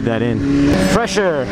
Porsche.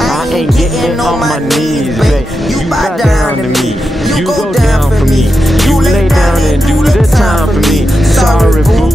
I ain't getting on my knees, babe. You bow down to me. You go down for me. You lay down and do the time for me. Sorry, boo.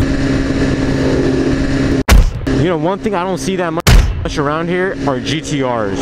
You know, one thing I don't see that much around here are GTRs.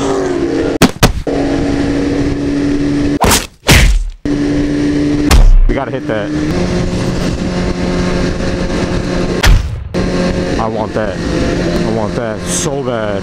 We gotta hit that. I want that. I want that so bad.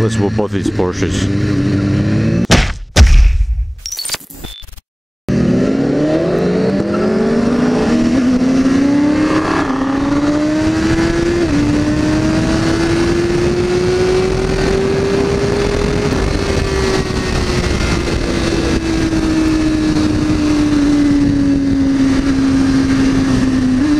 Let's whoop both these Porsches.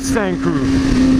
Mustang crew.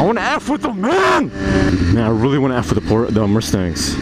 I want to F with them, man! Man, I really want to with the, Por- the Mustangs.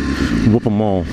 Whoop them all.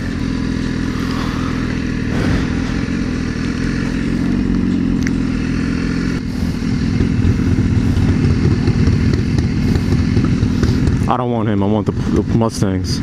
I don't want him, I want the, the Mustangs.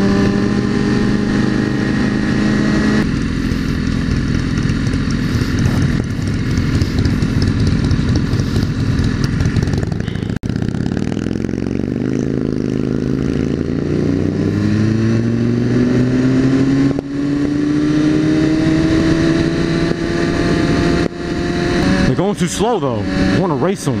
Going too slow though. I want to race them.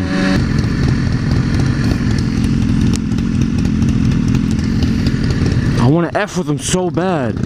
I want to F with them so bad.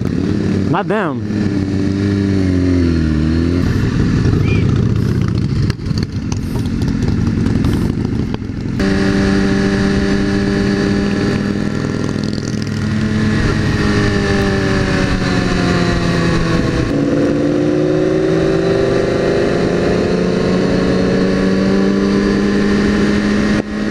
Not them.